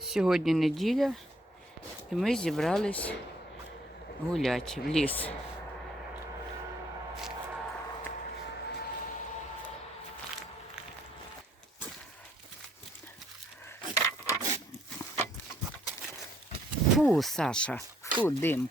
Сьогодні неділя, і ми зібрались гуляти в ліс. Фу, Саша, фу, дим.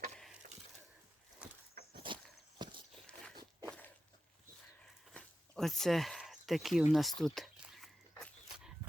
Оце такі у нас тут.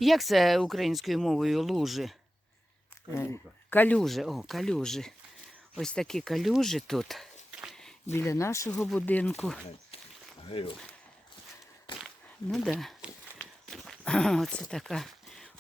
Як це українською мовою лужи? Е, Калюжі, о, калюжі. Ось такі калюжі тут біля нашого будинку. Ну так. Да. Оце така.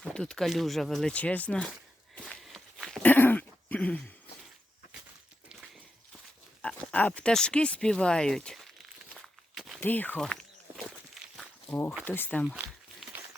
Отут калюжа величезна. А, а пташки співають. Тихо. О, хтось там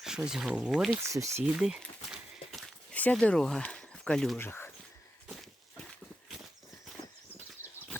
щось говорить, сусіди. Вся дорога калюжах.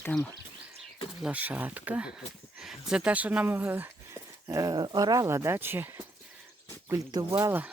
Там лошадка. Це та, що нам е, е, орала, да, чи культувала.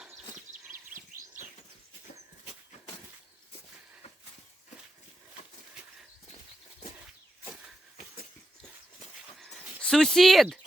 Сусід!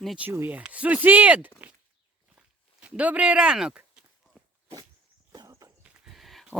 Не чує. Сусід! Добрий ранок.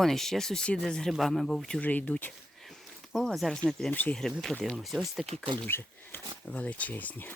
Он іще сусіди з грибами, мабуть, вже йдуть. О, а зараз ми підемо ще й гриби подивимося. Ось такі калюжі величезні.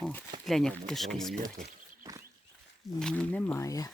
О, глянь, як пташки співають. Немає.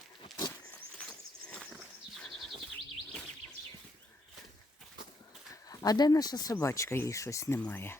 А де наша собачка? Їй щось немає.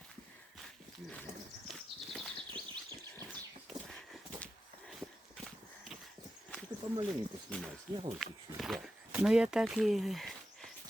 Ты помаленьку снимай, снегом чуть-чуть, да. Ну я так і,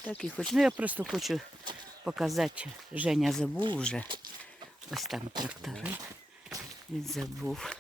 так і хочу. Ну я просто хочу показати. Женя забув уже. Ось там трактори. Він забув.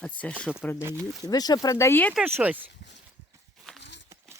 А це що продають? Ви що продаєте щось?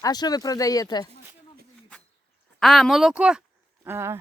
А що ви продаєте? А, молоко? А.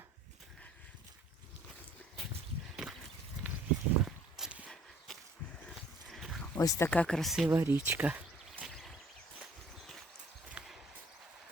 Ось така красива річка.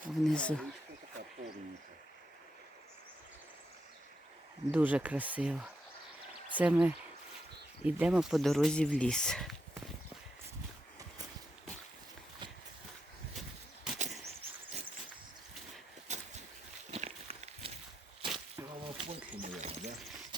Внизу. Дуже красиво. Це ми йдемо по дорозі в ліс.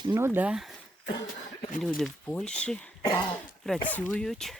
Ну так. Да. Люди в Польщі працюють.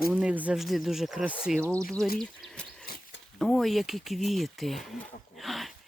У них завжди дуже красиво у дворі. Ой, які квіти.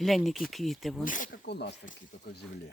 Глянь, які квіти вон. Ну, как у нас такие, только в земле.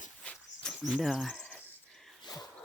Да.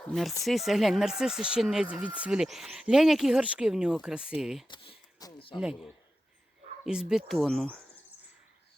Нарциси, глянь, нарциси ще не відцвіли. Глянь, які горшки в нього красиві. Глянь. Із бетону.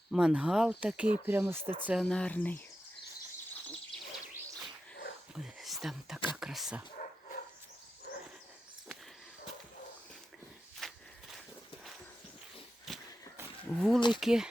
Мангал такий прямо стаціонарний. Ось там така краса. Вулики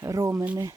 ромини.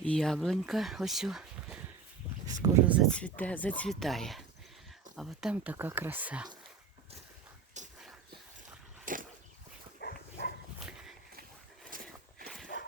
Яблунька ось скоро зацвіте, зацвітає. А от там така краса.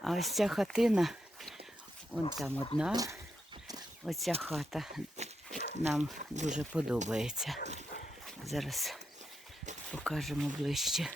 А ось ця хатина, вон там одна, оця хата нам дуже подобається. Зараз покажемо ближче.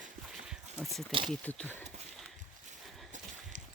Оце такий тут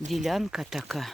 ділянка така.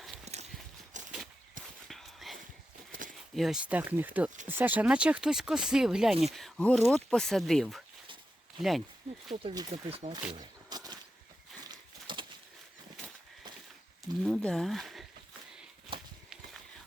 І ось так ніхто. Саша, наче хтось косив, глянь, город посадив. Глянь. Ну, кто-то, видно, присматривает. Ну так. Да.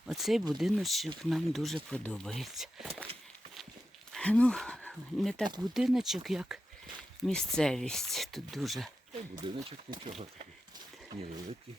Оцей будиночок нам дуже подобається. Ну, не так будиночок, як місцевість. Тут дуже Та будиночок нічого. такий. Невеликий.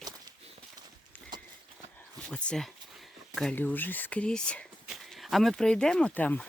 Оце калюжі скрізь. А ми пройдемо там,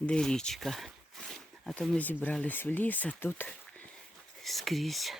де річка. А то ми зібрались в ліс, а тут скрізь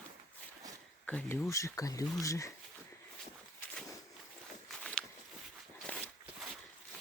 калюжі, калюжі.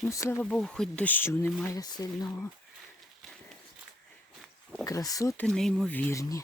Ну, слава Богу, хоч дощу немає сильного. Красоти неймовірні.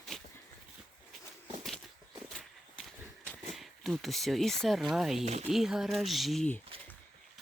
Тут усе і сараї, і гаражі,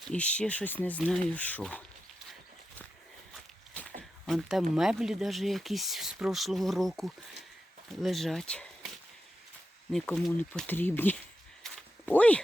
і ще щось не знаю що. Вон там меблі навіть якісь з прошлого року лежать. Нікому не потрібні. Ой!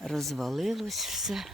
Розвалилось все.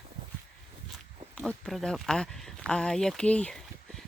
От продав. А, а який.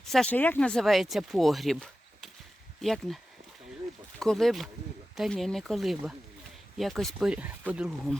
Саша, як називається погріб? Як колиба? Та ні, не колиба. Якось по- по-другому.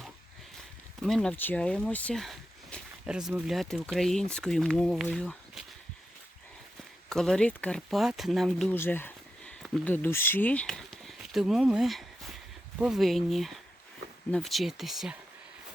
Ми навчаємося розмовляти українською мовою. Колорит Карпат нам дуже до душі, тому ми повинні навчитися.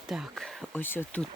Так, ось отут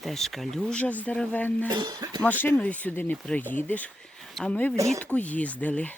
теж калюжа здоровенна. Машиною сюди не проїдеш, а ми влітку їздили.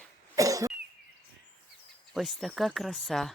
Ось така краса.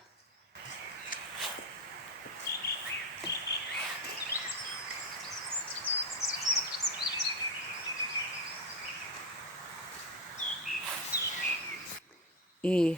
І,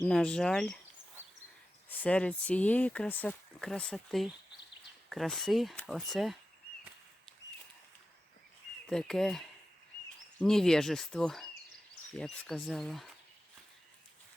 на жаль, серед цієї красоти, краси, оце таке невежество, я б сказала.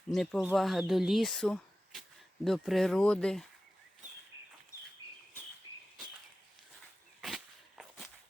Неповага до лісу, до природи.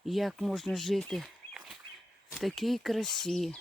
Як можна жити в такій красі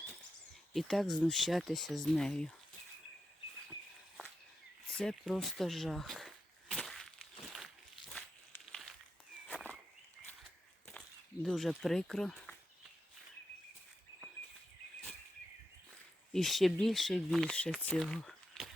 і так знущатися з нею? Це просто жах. Дуже прикро. І ще більше і більше цього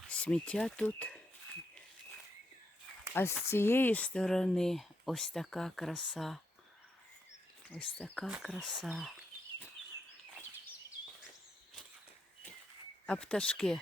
сміття тут. А з цієї сторони ось така краса. Ось така краса. А пташки.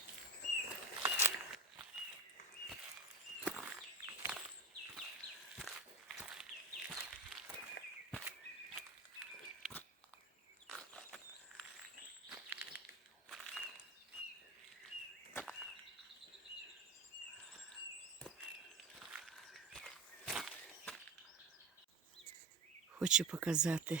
Хочу показати,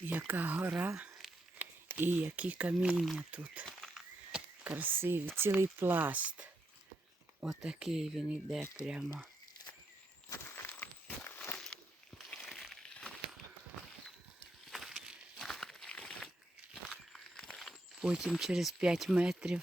яка гора і які каміння тут. Красиві, цілий пласт. Отакий він іде прямо. Потім через 5 метрів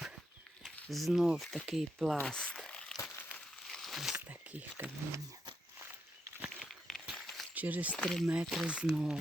знов такий пласт. Ось такі каміння через три метри знову.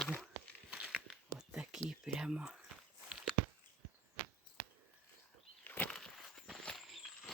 От такі прямо.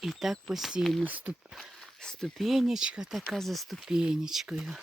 І так постійно ступенечка така за ступенечкою.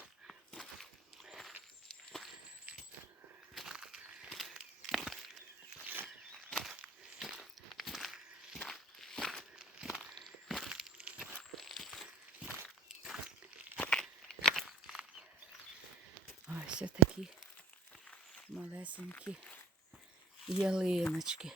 Ялиночки.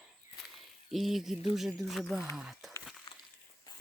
І їх дуже-дуже багато.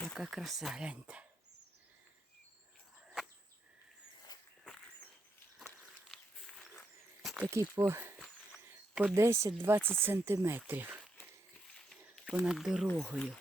Яка краса, гляньте. Такі по, по 10-20 сантиметрів понад дорогою.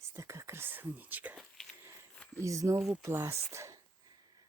Ось така красунечка. І знову пласт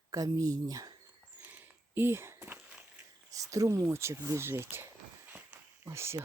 каміння. І струмочок біжить. Ось.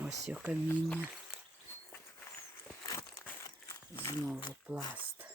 Ось каміння. Знову пласт.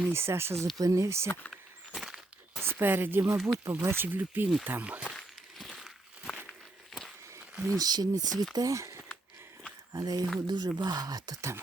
Мій Саша зупинився спереді, мабуть, побачив люпін там. Він ще не цвіте, але його дуже багато там.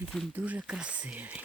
Він дуже красивий.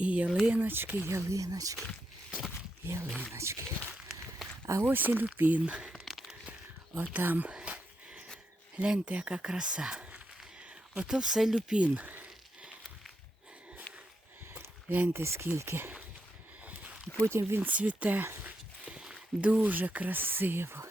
І ялиночки, ялиночки, ялиночки. А ось і люпін. Отам. Гляньте, яка краса. Ото все люпін. Гляньте скільки. І потім він цвіте дуже красиво.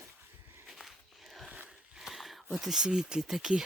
От у світлі такі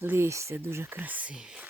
листя дуже красиві.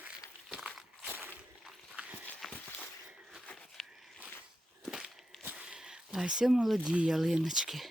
А ось молоді ялиночки.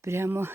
Прямо,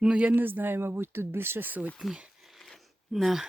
ну я не знаю, мабуть, тут більше сотні на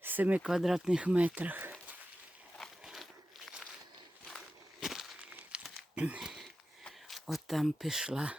7 квадратних метрах. От там пішла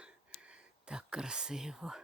так красиво.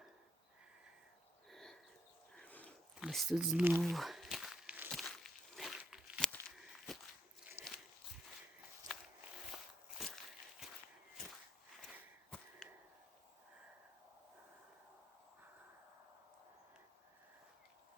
Ось тут знову.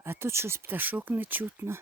А тут щось пташок не чутно.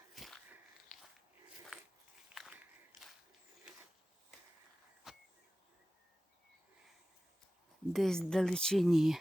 Десь вдалечині.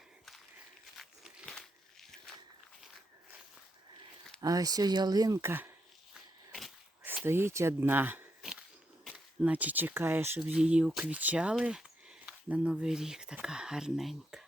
А ось ялинка стоїть одна, наче чекає, щоб її уквічали на Новий рік така гарненька.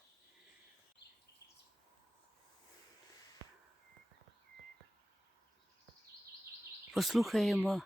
Послухаємо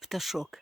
пташок.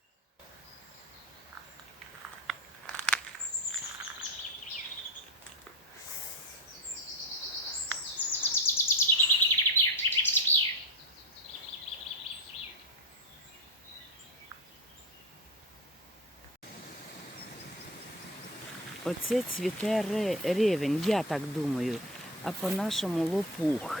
Оце цвіте ревень, я так думаю, а по-нашому лопух.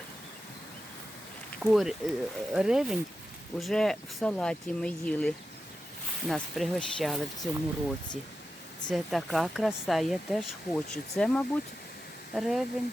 Кор... е, Ревень вже в салаті ми їли, нас пригощали в цьому році. Це така краса, я теж хочу. Це, мабуть, ревень.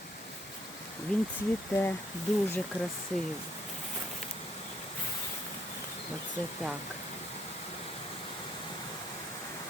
Він цвіте дуже красиво. Оце так.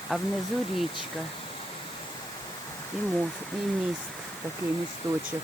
А внизу річка. І мост, і міст, такий місточок.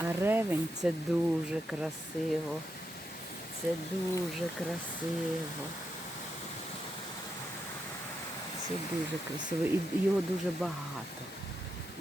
А ревень це дуже красиво. Це дуже красиво. Це дуже красиво. І його дуже багато.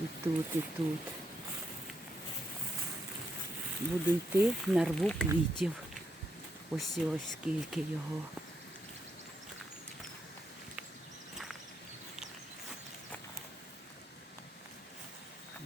І тут, і тут. Буду йти, нарву квітів. Ось ось скільки його.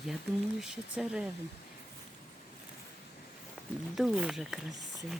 Я думаю, що це ревень. Дуже красиво.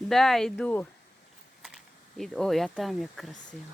Да, йду. Іду. Ой, а там як красиво.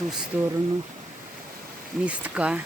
Ту сторону містка.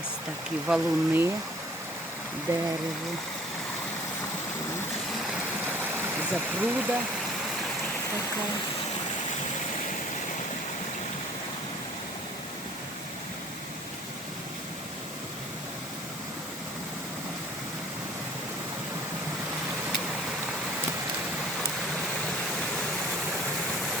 Ось такі валуни, дерево. Запруда така.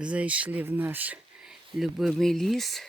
Зайшли в наш любимий ліс,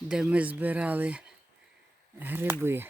де ми збирали гриби.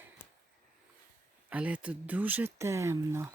Але тут дуже темно.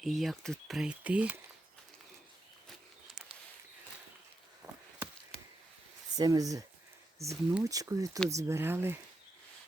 І як тут пройти? Це ми з, з внучкою тут збирали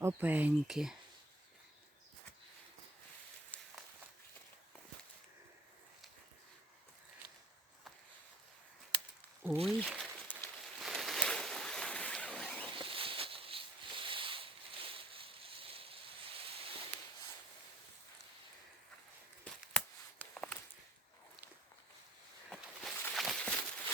опеньки. Ой.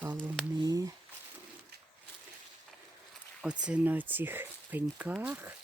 Валуни. Оце на цих пеньках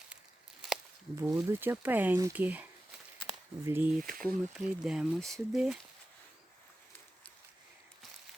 будуть опеньки. Влітку ми прийдемо сюди.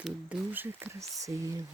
Тут дуже красиво.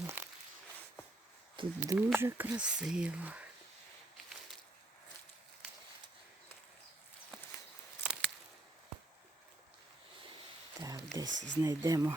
Тут дуже красиво. Так, десь знайдемо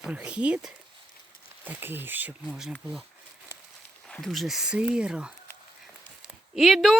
прохід такий, щоб можна було дуже сиро. Іду!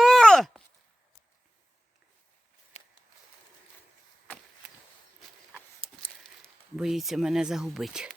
Боїться мене загубити.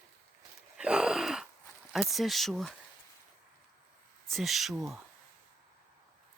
А це що? Це що?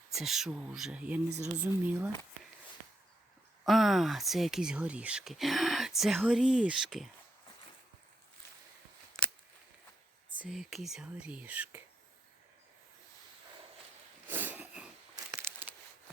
Це що вже? Я не зрозуміла. А, це якісь горішки. Це горішки. Це якісь горішки.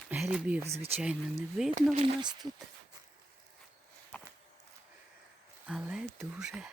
Грибів, звичайно, не видно у нас тут. Але дуже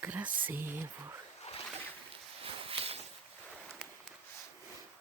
красиво.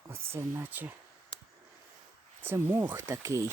Оце наче Це мох такий.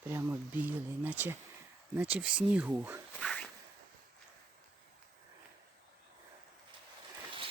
Прямо білий, наче, наче в снігу.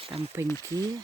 Там пеньки.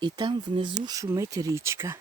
І там внизу шумить річка.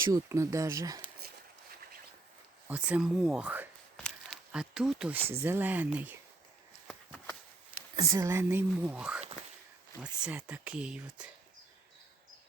Чутно даже. Оце мох. А тут ось зелений. Зелений мох. Оце такий от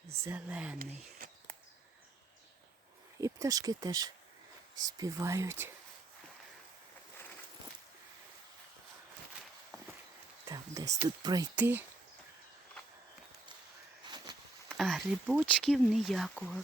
зелений. І пташки теж співають. Так, десь тут пройти. А грибочків ніякого,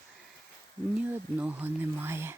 ні одного немає.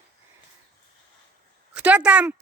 Хто там?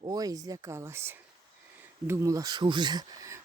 Ой, злякалась. Думала, що вже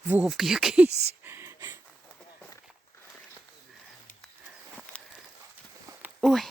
вовк якийсь. Ой.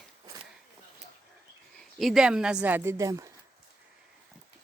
Ідем назад, ідем.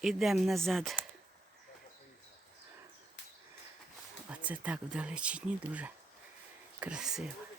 Ідем назад. Оце так вдалечині дуже красиво.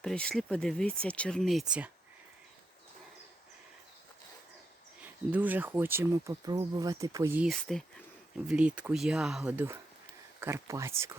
Прийшли подивитися черниця. Дуже хочемо попробувати поїсти влітку ягоду карпатську.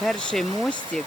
Перший мостик,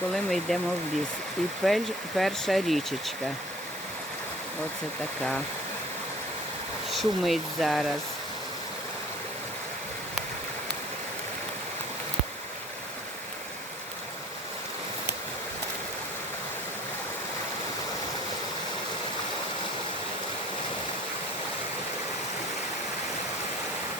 коли ми йдемо в ліс. І перша річечка. Оце така. Шумить зараз.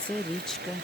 Це річка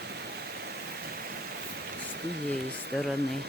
з тієї сторони.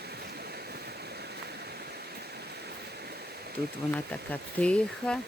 Тут вона така тиха,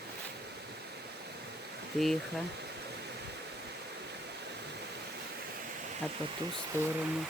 тиха. А по ту сторону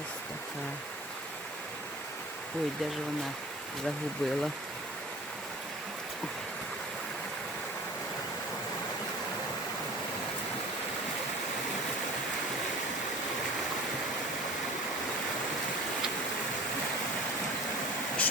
ось така. Ой, де ж вона загубила?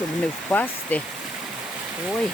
Щоб не впасти. Ой.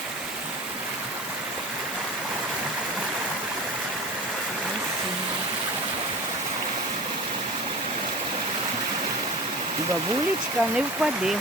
Бабулечка, не впади.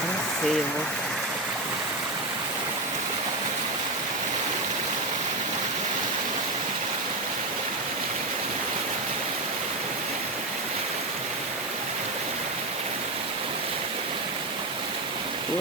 Красиво.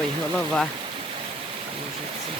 Ой, голова кружиться.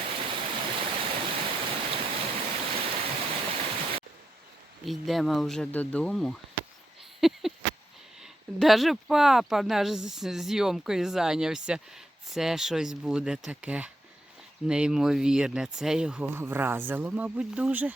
Йдемо вже додому. Даже папа наш зйомкою зайнявся. Це щось буде таке неймовірне. Це його вразило, мабуть, дуже.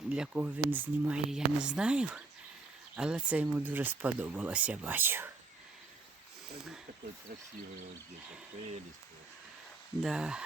Для кого він знімає, я не знаю. Але це йому дуже сподобалось, я бачу. Такой красивый вот здесь, вот прелесть. просто. Да.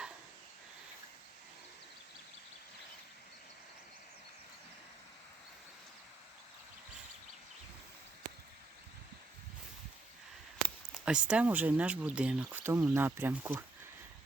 Ось там уже наш будинок, в тому напрямку.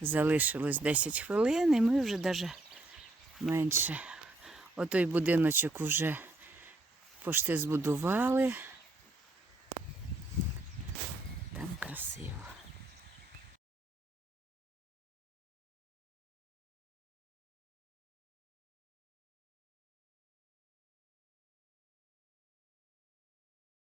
Залишилось 10 хвилин і ми вже навіть менше. Отой будиночок вже пошти збудували. Там красиво.